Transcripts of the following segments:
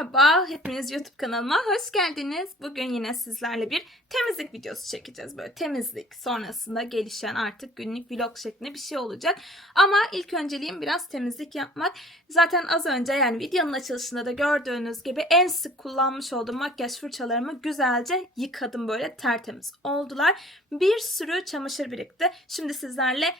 merhaba. Hepiniz YouTube kanalıma hoş geldiniz. Bugün yine sizlerle bir temizlik videosu çekeceğiz. Böyle temizlik sonrasında gelişen artık günlük vlog şeklinde bir şey olacak. Ama ilk önceliğim biraz temizlik yapmak. Zaten az önce yani videonun açılışında da gördüğünüz gibi en sık kullanmış olduğum makyaj fırçalarımı güzelce yıkadım böyle tertemiz oldular. Bir sürü çamaşır birikti. Şimdi sizlerle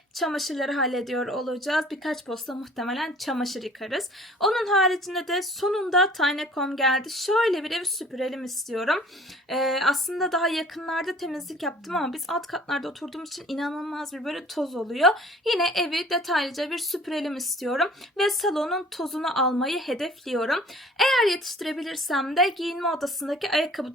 çamaşırları hallediyor olacağız. Birkaç posta muhtemelen çamaşır yıkarız. Onun haricinde de sonunda Tiny.com geldi. Şöyle bir ev süpürelim istiyorum. Ee, aslında daha yakınlarda temizlik yaptım ama biz alt katlarda oturduğumuz için inanılmaz bir böyle toz oluyor. Yine evi detaylıca bir süpürelim istiyorum. Ve salonun tozunu almayı hedefliyorum. Eğer yetiştirebilirsem de giyinme odasındaki ayakkabı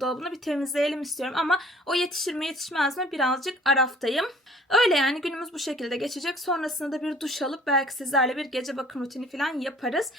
dolabını bir temizleyelim istiyorum. Ama o yetişir mi yetişmez mi birazcık araftayım. Öyle yani günümüz bu şekilde geçecek. Sonrasında da bir duş alıp belki sizlerle bir gece bakım rutini falan yaparız.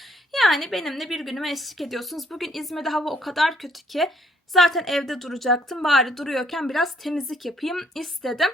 Yani benimle bir günüme eşlik ediyorsunuz. Bugün İzmir'de hava o kadar kötü ki Zaten evde duracaktım. Bari duruyorken biraz temizlik yapayım istedim.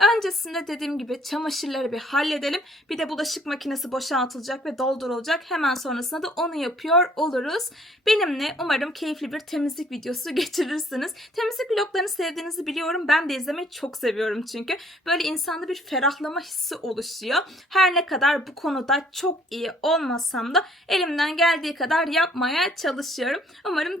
Öncesinde dediğim gibi çamaşırları bir halledelim. Bir de bulaşık makinesi boşaltılacak ve doldurulacak. Hemen sonrasında da onu yapıyor oluruz. Benimle umarım keyifli bir temizlik videosu geçirirsiniz. Temizlik vloglarını sevdiğinizi biliyorum. Ben de izlemeyi çok seviyorum çünkü. Böyle insanda bir ferahlama hissi oluşuyor. Her ne kadar bu konuda çok iyi olmasam da elimden geldiği kadar yapmaya çalışıyorum. Umarım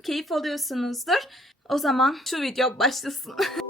keyif alıyorsunuzdur. O zaman şu video başlasın.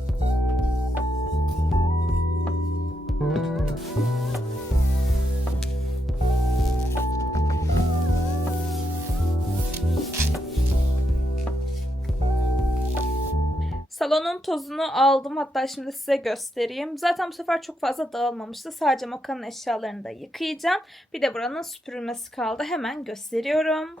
Salonun tozunu aldım. Hatta şimdi size göstereyim. Zaten bu sefer çok fazla dağılmamıştı. Sadece makanın eşyalarını da yıkayacağım. Bir de buranın süpürülmesi kaldı. Hemen gösteriyorum.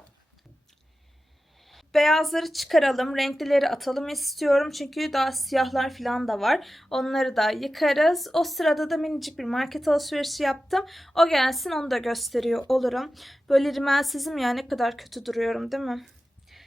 Beyazları çıkaralım, renklileri atalım istiyorum. Çünkü daha siyahlar falan da var. Onları da yıkarız. O sırada da minicik bir market alışverişi yaptım. O gelsin onu da gösteriyor olurum. Böyle rimelsizim ya ne kadar kötü duruyorum değil mi?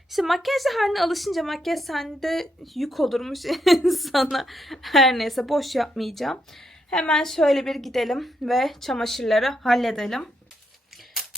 İşte makyajlı haline alışınca makyaj sende yük olurmuş insana. Her neyse boş yapmayacağım. Hemen şöyle bir gidelim ve çamaşırları halledelim.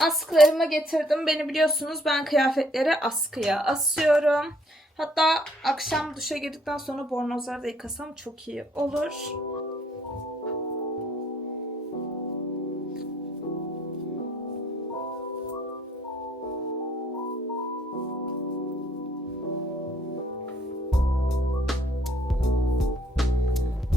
Askılarımı getirdim. Beni biliyorsunuz ben kıyafetleri askıya asıyorum. Hatta akşam duşa girdikten sonra bornozları da yıkasam çok iyi olur.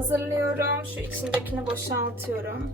Hazırlıyorum. Şu içindekini boşaltıyorum.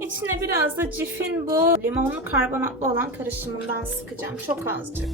İçine biraz da cifin bu limonlu karbonatlı olan karışımından sıkacağım. Çok azıcık.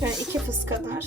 Şöyle iki fıs kadar.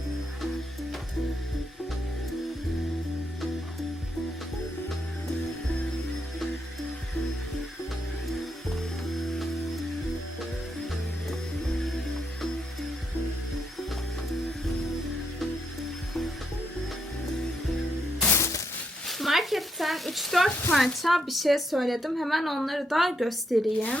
Marketten 3-4 parça bir şey söyledim. Hemen onları da göstereyim.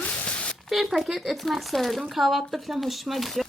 Bir paket ekmek söyledim. Kahvaltıda falan hoşuma gidiyor.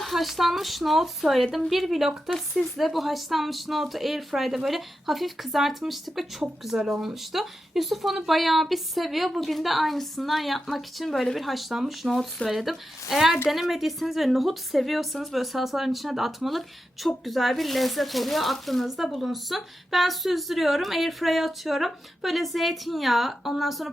Haşlanmış nohut söyledim. Bir vlogda sizle bu haşlanmış nohutu airfryde böyle hafif kızartmıştık ve çok güzel olmuştu. Yusuf onu bayağı bir seviyor. Bugün de aynısından yapmak için böyle bir haşlanmış nohut söyledim. Eğer denemediyseniz ve nohut seviyorsanız böyle salataların içine de atmalık çok güzel bir lezzet oluyor. Aklınızda bulunsun. Ben süzdürüyorum. Airfry'e atıyorum. Böyle zeytinyağı, ondan sonra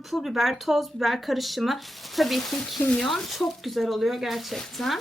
pul biber, toz biber karışımı. Tabii ki kimyon. Çok güzel oluyor gerçekten.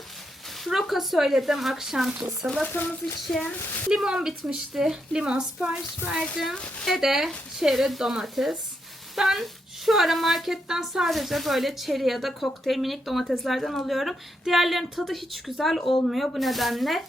Roka söyledim akşamki salatamız için. Limon bitmişti. Limon sipariş verdim. Ve de çeri domates. Ben şu ara marketten sadece böyle çeri ya da kokteyl minik domateslerden alıyorum. Diğerlerinin tadı hiç güzel olmuyor. Bu nedenle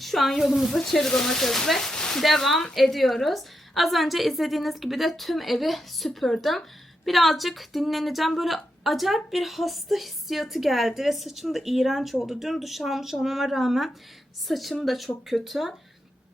şu an yolumuza çeri domatesle devam ediyoruz. Az önce izlediğiniz gibi de tüm evi süpürdüm. Birazcık dinleneceğim. Böyle acayip bir hasta hissiyatı geldi ve saçım da iğrenç oldu. Dün duş almış olmama rağmen saçım da çok kötü.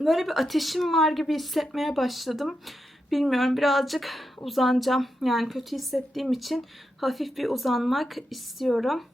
Böyle bir ateşim var gibi hissetmeye başladım. Bilmiyorum birazcık uzanacağım. Yani kötü hissettiğim için hafif bir uzanmak istiyorum.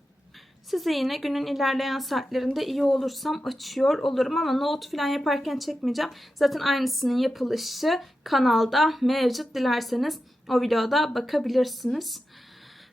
Size yine günün ilerleyen saatlerinde iyi olursam açıyor olurum ama nohut falan yaparken çekmeyeceğim. Zaten aynısının yapılışı kanalda mevcut. Dilerseniz o videoda bakabilirsiniz.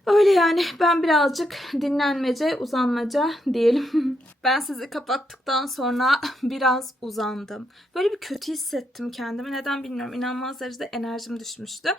Öyle yani ben birazcık dinlenmece, uzanmaca diyelim. ben sizi kapattıktan sonra biraz uzandım. Böyle bir kötü hissettim kendimi. Neden bilmiyorum. İnanılmaz derecede enerjim düşmüştü.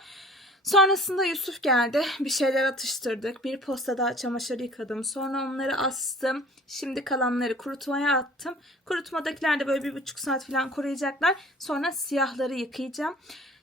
Sonrasında Yusuf geldi. Bir şeyler atıştırdık. Bir postada çamaşır yıkadım. Sonra onları astım. Şimdi kalanları kurutmaya attım. Kurutmadakiler de böyle bir buçuk saat falan kuruyacaklar. Sonra siyahları yıkayacağım.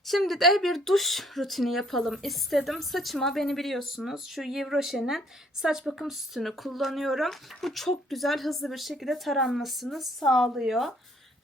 Şimdi de bir duş rutini yapalım istedim. Saçıma beni biliyorsunuz şu Yves Rocher'in saç bakım sütünü kullanıyorum. Bu çok güzel hızlı bir şekilde taranmasını sağlıyor.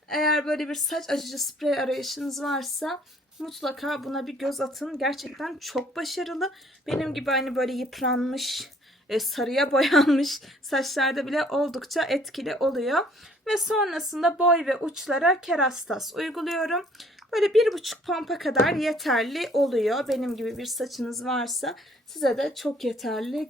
Eğer böyle bir saç açıcı sprey arayışınız varsa mutlaka buna bir göz atın. Gerçekten çok başarılı. Benim gibi hani böyle yıpranmış, e, sarıya boyanmış saçlarda bile oldukça etkili oluyor. Ve sonrasında boy ve uçlara kerastas uyguluyorum. Böyle bir buçuk pompa kadar yeterli oluyor. Benim gibi bir saçınız varsa size de çok yeterli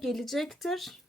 gelecektir.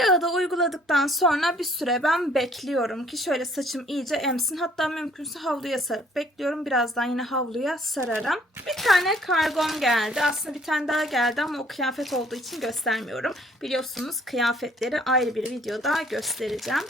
Yağı da uyguladıktan sonra bir süre ben bekliyorum ki şöyle saçım iyice emsin. Hatta mümkünse havluya sarıp bekliyorum. Birazdan yine havluya sararım. Bir tane kargom geldi. Aslında bir tane daha geldi ama o kıyafet olduğu için göstermiyorum. Biliyorsunuz kıyafetleri ayrı bir videoda göstereceğim.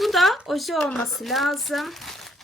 Bu da oje olması lazım.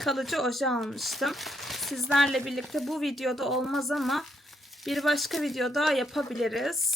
Kalıcı oje almıştım. Sizlerle birlikte bu videoda olmaz ama bir başka videoda yapabiliriz.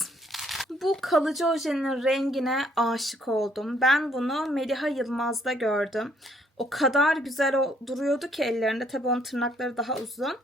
Bu kalıcı ojenin rengine aşık oldum. Ben bunu Meliha Yılmaz'da gördüm. O kadar güzel duruyordu ki ellerinde. Tabii onun tırnakları daha uzun.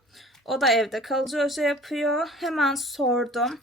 O da evde kalıcı oje yapıyor. Hemen sordum.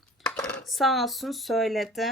Sağ olsun söyledi.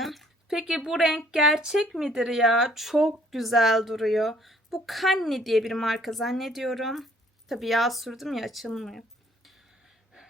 Peki bu renk gerçek midir ya? Çok güzel duruyor. Bu Canni diye bir marka zannediyorum. Tabii yağ sürdüm ya açılmıyor.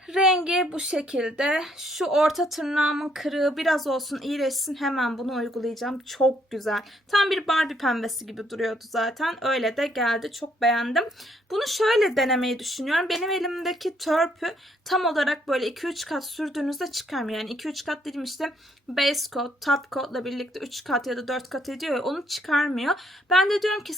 Rengi bu şekilde. Şu orta tırnağımın kırığı biraz olsun iyileşsin. Hemen bunu uygulayacağım. Çok güzel. Tam bir Barbie pembesi gibi duruyordu zaten. Öyle de geldi. Çok beğendim. Bunu şöyle denemeyi düşünüyorum. Benim elimdeki törpü tam olarak böyle 2-3 kat sürdüğünüzde çıkarmıyor. Yani 2-3 kat dedim işte base coat, top coat'la birlikte 3 kat ya da 4 kat ediyor ya onu çıkarmıyor. Ben de diyorum ki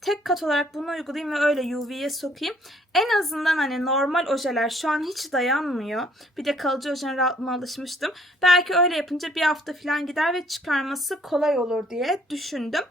tek kat olarak bunu uygulayayım ve öyle UV'ye sokayım. En azından hani normal ojeler şu an hiç dayanmıyor. Bir de kalıcı ojenin rahatlığına alışmıştım. Belki öyle yapınca bir hafta falan gider ve çıkarması kolay olur diye düşündüm.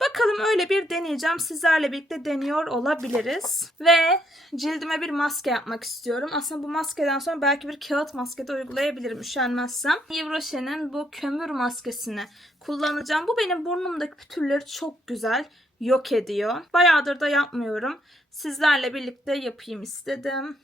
Bakalım öyle bir deneyeceğim. Sizlerle birlikte deniyor olabiliriz. Ve cildime bir maske yapmak istiyorum. Aslında bu maskeden sonra belki bir kağıt maske de uygulayabilirim üşenmezsem. Yves Rocher'in bu kömür maskesini kullanacağım. Bu benim burnumdaki pütürleri çok güzel yok ediyor. Bayağıdır da yapmıyorum. Sizlerle birlikte yapayım istedim.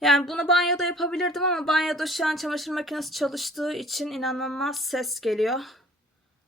Yani bunu banyoda yapabilirdim ama banyoda şu an çamaşır makinesi çalıştığı için inanılmaz ses geliyor.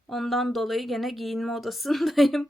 Ondan dolayı gene giyinme odasındayım.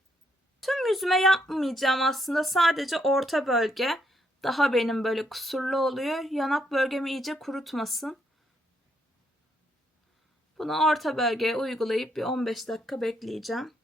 Tüm yüzüme yapmayacağım aslında. Sadece orta bölge daha benim böyle kusurlu oluyor. Yanak bölgemi iyice kurutmasın. Bunu orta bölgeye uygulayıp bir 15 dakika bekleyeceğim.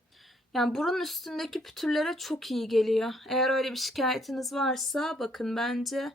Yani burun üstündeki pütürlere çok iyi geliyor. Eğer öyle bir şikayetiniz varsa bakın bence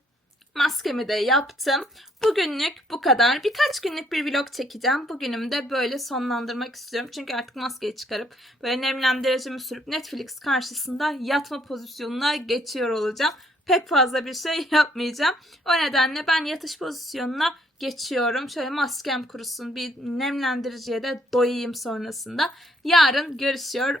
maskemi de yaptım. Bugünlük bu kadar. Birkaç günlük bir vlog çekeceğim. Bugünümü de böyle sonlandırmak istiyorum. Çünkü artık maskeyi çıkarıp böyle nemlendiricimi sürüp Netflix karşısında yatma pozisyonuna geçiyor olacağım. Pek fazla bir şey yapmayacağım. O nedenle ben yatış pozisyonuna geçiyorum. Şöyle maskem kurusun. Bir nemlendiriciye de doyayım sonrasında. Yarın görüşüyor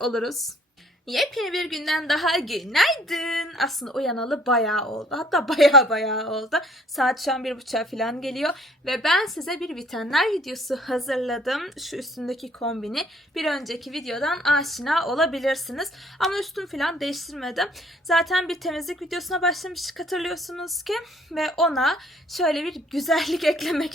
oluruz. Yepyeni bir günden daha günaydın. Aslında uyanalı bayağı oldu. Hatta bayağı bayağı oldu. Saat şu an bir buçuğa falan geliyor. Ve ben size bir bitenler videosu hazırladım. Şu üstündeki kombini bir önceki videodan aşina olabilirsiniz. Ama üstüm falan değiştirmedim. Zaten bir temizlik videosuna başlamıştık hatırlıyorsunuz ki. Ve ona şöyle bir güzellik eklemek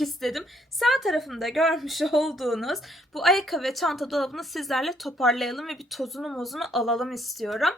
istedim. Sağ tarafımda görmüş olduğunuz bu ayakkabı ve çanta dolabını sizlerle toparlayalım ve bir tozunu mozunu alalım istiyorum.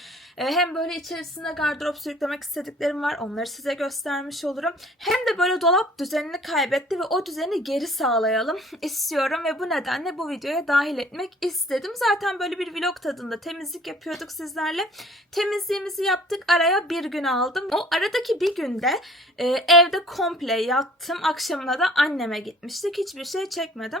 Ee, hem böyle içerisinde gardırop sürüklemek istediklerim var. Onları size göstermiş olurum. Hem de böyle dolap düzenini kaybetti ve o düzeni geri sağlayalım istiyorum ve bu nedenle bu videoya dahil etmek istedim. Zaten böyle bir vlog tadında temizlik yapıyorduk sizlerle. Temizliğimizi yaptık. Araya bir gün aldım. O aradaki bir günde e, evde komple yattım. Akşamına da anneme gitmiştik. Hiçbir şey çekmedim.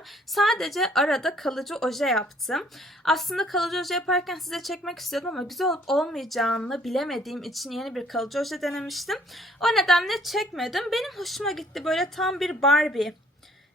Sadece arada kalıcı oje yaptım. Aslında kalıcı oje yaparken size çekmek istiyordum ama güzel olup olmayacağını bilemediğim için yeni bir kalıcı oje denemiştim. O nedenle çekmedim. Benim hoşuma gitti. Böyle tam bir Barbie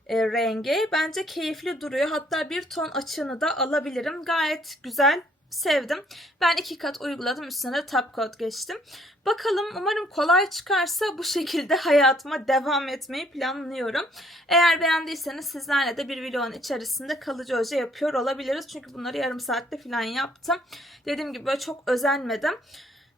e, rengi. Bence keyifli duruyor. Hatta bir ton açığını da alabilirim. Gayet güzel. Sevdim. Ben iki kat uyguladım. Üstüne de top coat geçtim. Bakalım umarım kolay çıkarsa bu şekilde hayatıma devam etmeyi planlıyorum. Eğer beğendiyseniz sizlerle de bir videonun içerisinde kalıcı oje yapıyor olabiliriz. Çünkü bunları yarım saatte falan yaptım. Dediğim gibi böyle çok özenmedim.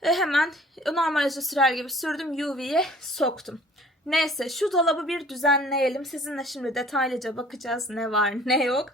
E, hemen normal oje sürer gibi sürdüm. UV'ye soktum. Neyse şu dolabı bir düzenleyelim. Sizinle şimdi detaylıca bakacağız ne var ne yok.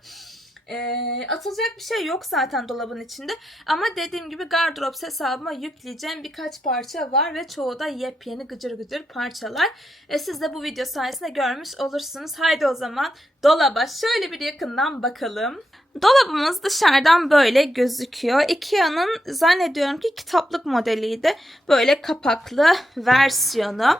Ee, atılacak bir şey yok zaten dolabın içinde. Ama dediğim gibi gardırop hesabıma yükleyeceğim birkaç parça var ve çoğu da yepyeni gıcır gıcır parçalar. E, siz de bu video sayesinde görmüş olursunuz. Haydi o zaman dolaba şöyle bir yakından bakalım. Dolabımız dışarıdan böyle gözüküyor. Ikea'nın zannediyorum ki kitaplık modeliydi. Böyle kapaklı versiyonu.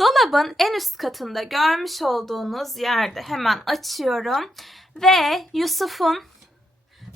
Dolabın en üst katında görmüş olduğunuz yerde hemen açıyorum. Ve Yusuf'un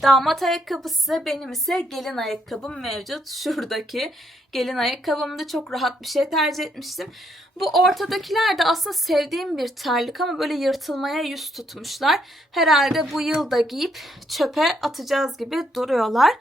damat ayakkabısı benim ise gelin ayakkabım mevcut. Şuradaki gelin ayakkabımda çok rahat bir şey tercih etmiştim. Bu ortadakiler de aslında sevdiğim bir terlik ama böyle yırtılmaya yüz tutmuşlar. Herhalde bu yıl da giyip çöpe atacağız gibi duruyorlar.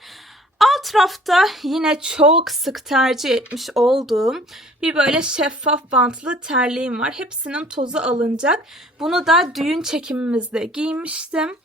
Alt rafta yine çok sık tercih etmiş olduğum bir böyle şeffaf bantlı terliğim var. Hepsinin tozu alınacak. Bunu da düğün çekimimizde giymiştim.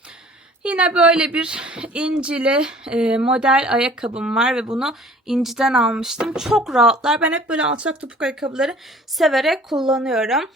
Yine böyle bir incili e, model ayakkabım var ve bunu inciden almıştım. Çok rahatlar. Ben hep böyle alçak topuk ayakkabıları severek kullanıyorum.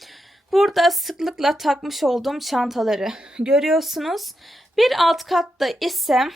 Burada sıklıkla takmış olduğum çantaları görüyorsunuz. Bir alt katta ise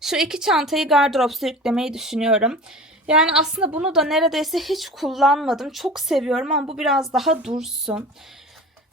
şu iki çantayı gardıropsa yüklemeyi düşünüyorum. Yani aslında bunu da neredeyse hiç kullanmadım. Çok seviyorum ama bu biraz daha dursun.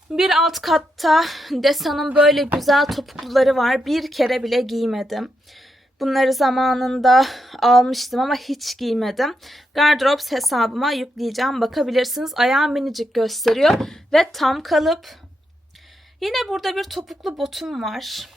Bir alt katta Desa'nın böyle güzel topukluları var. Bir kere bile giymedim. Bunları zamanında almıştım ama hiç giymedim. Gardrops hesabıma yükleyeceğim. Bakabilirsiniz. Ayağım minicik gösteriyor. Ve tam kalıp. Yine burada bir topuklu botum var.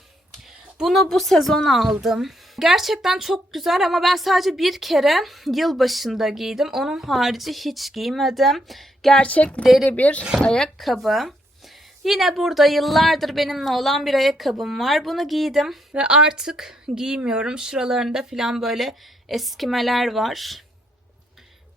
Bunu bu sezon aldım. Gerçekten çok güzel ama ben sadece bir kere yılbaşında giydim. Onun harici hiç giymedim. Gerçek deri bir ayakkabı. Yine burada yıllardır benimle olan bir ayakkabım var. Bunu giydim ve artık giymiyorum. Şuralarında falan böyle eskimeler var.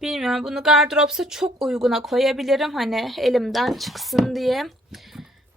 Bilmiyorum bunu gardıropsa çok uyguna koyabilirim. Hani elimden çıksın diye.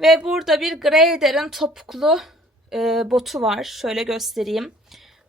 Ve burada bir Greyder'in topuklu e, botu var. Şöyle göstereyim.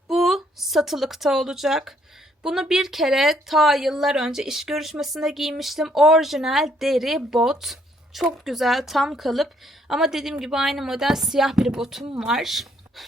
Bu satılıkta olacak. Bunu bir kere ta yıllar önce iş görüşmesinde giymiştim. Orijinal deri bot. Çok güzel tam kalıp ama dediğim gibi aynı model siyah bir botum var.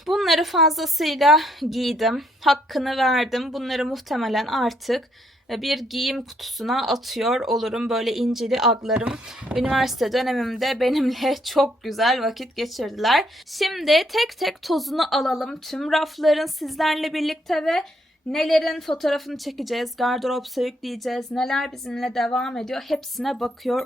Bunları fazlasıyla giydim. Hakkını verdim. Bunları muhtemelen artık bir giyim kutusuna atıyor olurum. Böyle incili aglarım. Üniversite dönemimde benimle çok güzel vakit geçirdiler. Şimdi tek tek tozunu alalım tüm rafların sizlerle birlikte ve nelerin fotoğrafını çekeceğiz, gardıropsa yükleyeceğiz, neler bizimle devam ediyor hepsine bakıyor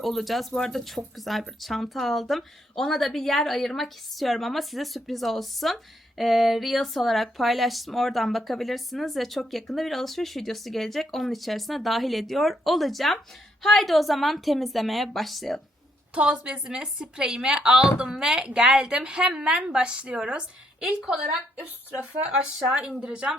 olacağız. Bu arada çok güzel bir çanta aldım. Ona da bir yer ayırmak istiyorum ama size sürpriz olsun. Ee, Reels olarak paylaştım. Oradan bakabilirsiniz ve çok yakında bir alışveriş videosu gelecek. Onun içerisine dahil ediyor olacağım. Haydi o zaman temizlemeye başlayalım. Toz bezimi, spreyimi aldım ve geldim. Hemen başlıyoruz. İlk olarak üst rafı aşağı indireceğim.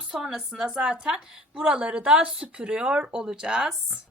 Sonrasında zaten buraları da süpürüyor olacağız.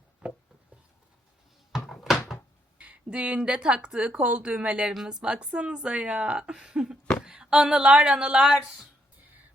Düğünde taktığı kol düğmelerimiz. Baksanıza ya. anılar anılar.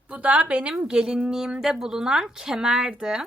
Bu da benim gelinliğimde bulunan kemerdi.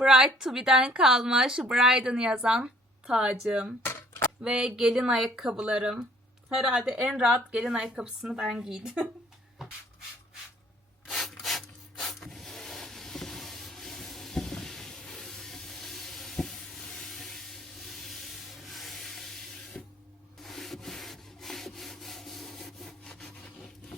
Bride to be'den kalma şu Bride'ını yazan tacım. Ve gelin ayakkabılarım. Herhalde en rahat gelin ayakkabısını ben giydim.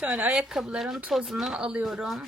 Şöyle ayakkabıların tozunu alıyorum.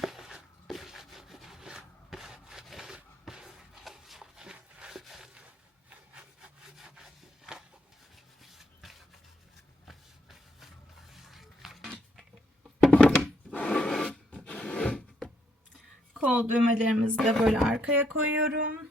kol düğmelerimizi de böyle arkaya koyuyorum.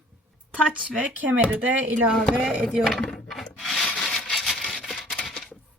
Taç ve kemeri de ilave ediyorum.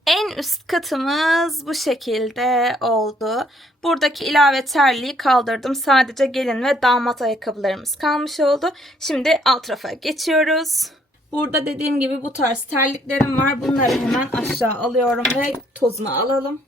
En üst katımız bu şekilde oldu. Buradaki ilave terliği kaldırdım. Sadece gelin ve damat ayakkabılarımız kalmış oldu. Şimdi alt rafa geçiyoruz. Burada dediğim gibi bu tarz terliklerim var. Bunları hemen aşağı alıyorum ve tozunu alalım.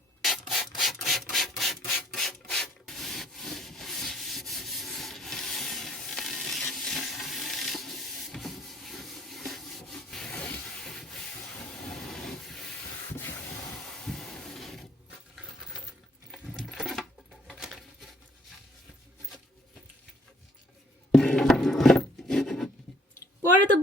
Bu arada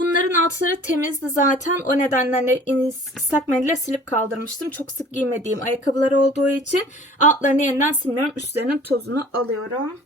altları temizdi zaten. O nedenle ıslak mendille silip kaldırmıştım. Çok sık giymediğim ayakkabılar olduğu için altlarını yeniden silmiyorum. Üstlerinin tozunu alıyorum.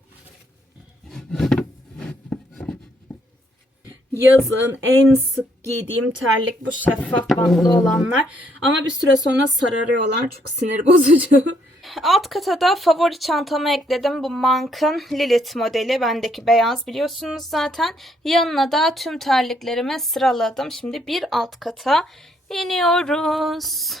Yazın en sık giydiğim terlik bu şeffaf bantlı olanlar. Ama bir süre sonra sararıyorlar. Çok sinir bozucu. Alt kata da favori çantamı ekledim. Bu Monk'ın Lilith modeli. Bendeki beyaz biliyorsunuz zaten. Yanına da tüm terliklerimi sıraladım. Şimdi bir alt kata iniyoruz.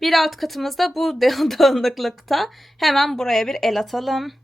Bir alt katımızda bu dağınıklıkta. Hemen buraya bir el atalım.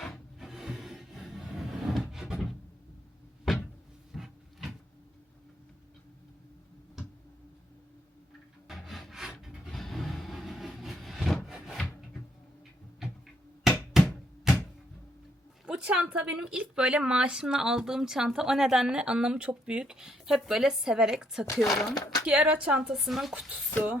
Çanta benim ilk böyle maaşımla aldığım çanta. O nedenle anlamı çok büyük. Hep böyle severek takıyorum. Kiara çantasının kutusu.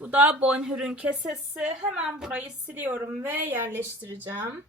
Bu da Bonhur'un kesesi. Hemen burayı siliyorum ve yerleştireceğim.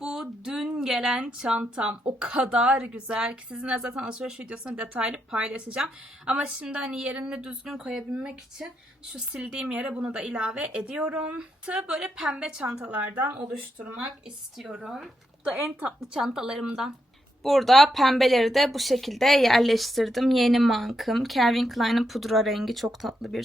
Bu dün gelen çantam o kadar güzel ki sizinle zaten alışveriş videosunu detaylı paylaşacağım. Ama şimdi hani yerini düzgün koyabilmek için şu sildiğim yere bunu da ilave ediyorum. Böyle pembe çantalardan oluşturmak istiyorum. Bu da en tatlı çantalarımdan. Burada pembeleri de bu şekilde yerleştirdim. Yeni mankım. Calvin Klein'in pudra rengi çok tatlı bir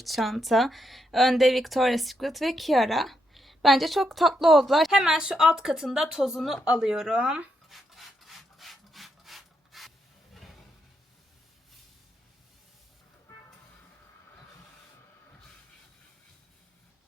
çanta. Önde Victoria's Secret ve Kiara. Bence çok tatlı oldular. Hemen şu alt katında tozunu alıyorum.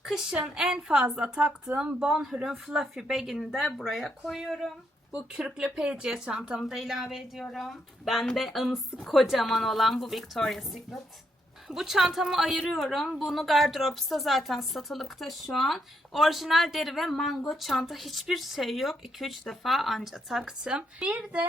Kışın en fazla taktığım Bonhur'un Fluffy bag'ini de buraya koyuyorum. Bu kürklü Page'e çantamı da ilave ediyorum. Bende anısı kocaman olan bu Victoria's Secret. Bu çantamı ayırıyorum. Bunu Gardırops'ta zaten satılıkta şu an. Orijinal deri ve mango çanta hiçbir şey yok. 2-3 defa anca taktım. Bir de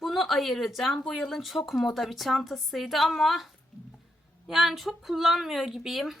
bunu ayıracağım. Bu yılın çok moda bir çantasıydı ama yani çok kullanmıyor gibiyim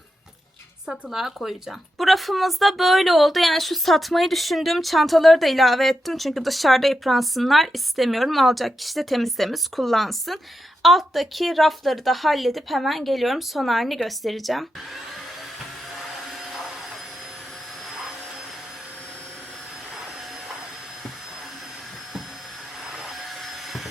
satılığa koyacağım. Bu rafımızda böyle oldu. Yani şu satmayı düşündüğüm çantaları da ilave ettim. Çünkü dışarıda yıpransınlar istemiyorum. Alacak kişi de temiz temiz kullansın. Alttaki rafları da halledip hemen geliyorum. Son halini göstereceğim.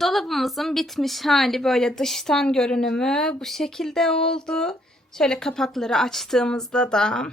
Dolabımızın bitmiş hali böyle dıştan görünümü bu şekilde oldu. Şöyle kapakları açtığımızda da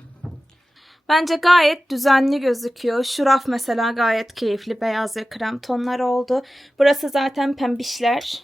bence gayet düzenli gözüküyor. Şu raf mesela gayet keyifli beyaz ve krem tonlar oldu. Burası zaten pembişler.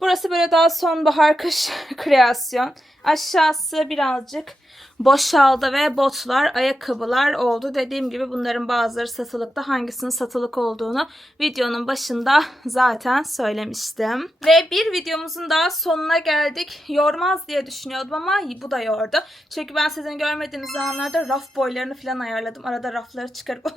Burası böyle daha sonbahar kış kreasyon. Aşağısı birazcık boşaldı ve botlar, ayakkabılar oldu. Dediğim gibi bunların bazıları satılıkta. Hangisinin satılık olduğunu videonun başında zaten söylemiştim. Ve bir videomuzun daha sonuna geldik. Yormaz diye düşünüyordum ama bu da yordu. Çünkü ben sizin görmediğiniz zamanlarda raf boylarını falan ayarladım. Arada rafları çıkarıp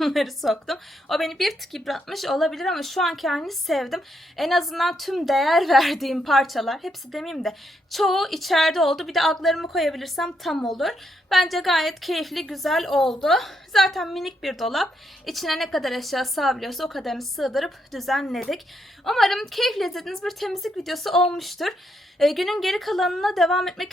onları soktum. O beni bir tık yıpratmış olabilir ama şu anki halini sevdim. En azından tüm değer verdiğim parçalar, hepsi demeyeyim de çoğu içeride oldu. Bir de aglarımı koyabilirsem tam olur. Bence gayet keyifli, güzel oldu. Zaten minik bir dolap. İçine ne kadar eşya sığabiliyorsa o kadarını sığdırıp düzenledik. Umarım keyifle izlediğiniz bir temizlik videosu olmuştur. Ee, günün geri kalanına devam etmek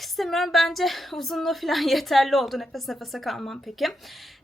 istemiyorum. Bence uzunluğu falan yeterli oldu. Nefes nefese kalmam peki.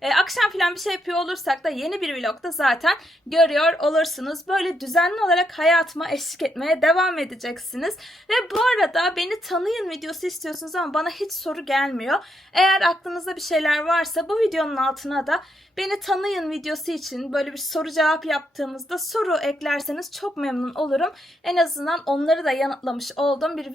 Ee, akşam falan bir şey yapıyor olursak da yeni bir vlogda zaten görüyor olursunuz. Böyle düzenli olarak hayatıma eşlik etmeye devam edeceksiniz. Ve bu arada beni tanıyın videosu istiyorsunuz ama bana hiç soru gelmiyor. Eğer aklınızda bir şeyler varsa bu videonun altına da beni tanıyın videosu için böyle bir soru cevap yaptığımızda soru eklerseniz çok memnun olurum. En azından onları da yanıtlamış olduğum bir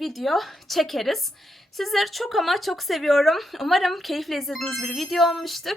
video çekeriz. Sizleri çok ama çok seviyorum. Umarım keyifle izlediğiniz bir video olmuştur.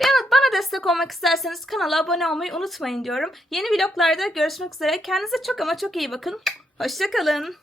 Evet bana destek olmak isterseniz kanala abone olmayı unutmayın diyorum. Yeni vloglarda görüşmek üzere. Kendinize çok ama çok iyi bakın. Hoşçakalın.